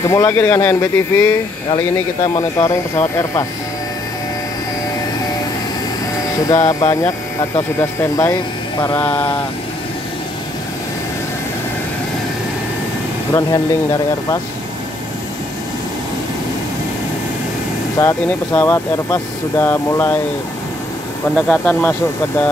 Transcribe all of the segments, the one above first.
Ketemu lagi dengan HNB TV. Kali ini kita monitoring pesawat Airbus. Sudah banyak atau sudah standby para ground handling dari Airbus. Saat ini pesawat Airbus sudah mulai pendekatan masuk ke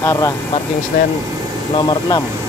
arah parking stand nomor 6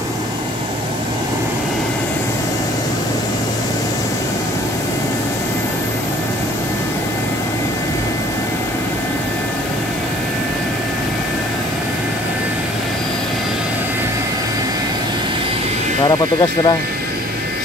para petugas sudah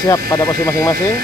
siap pada posisi masing-masing.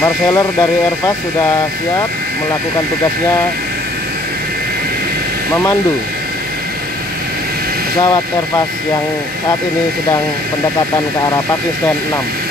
Marceller dari Airbus sudah siap melakukan tugasnya memandu pesawat Airbus yang saat ini sedang pendekatan ke arah parking stand 6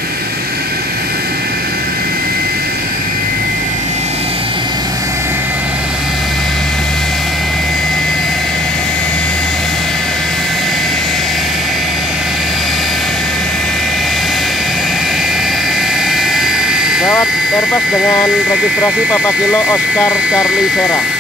pesawat Airbus dengan registrasi Papa Kilo Oscar Charlie Serra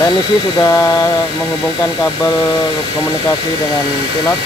teknisi sudah menghubungkan kabel komunikasi dengan pilot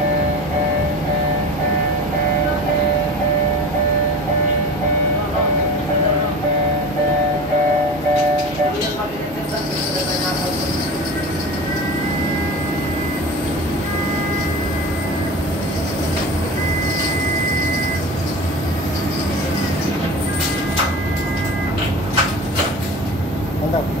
andar.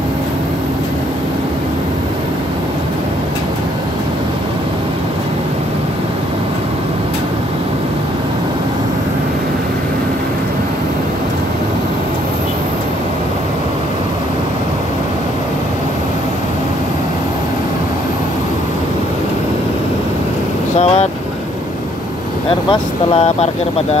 Airbus telah parkir pada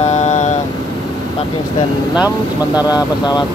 parking stand 6 sementara pesawat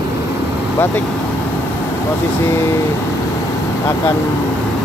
Batik posisi akan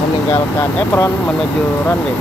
meninggalkan apron menuju runway.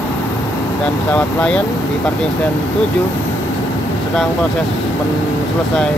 Dan pesawat Lion di parking stand 7 sedang proses men selesai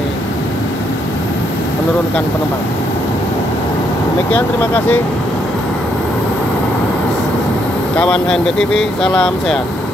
menurunkan penumpang. Demikian terima kasih. Kawan HNB TV salam sehat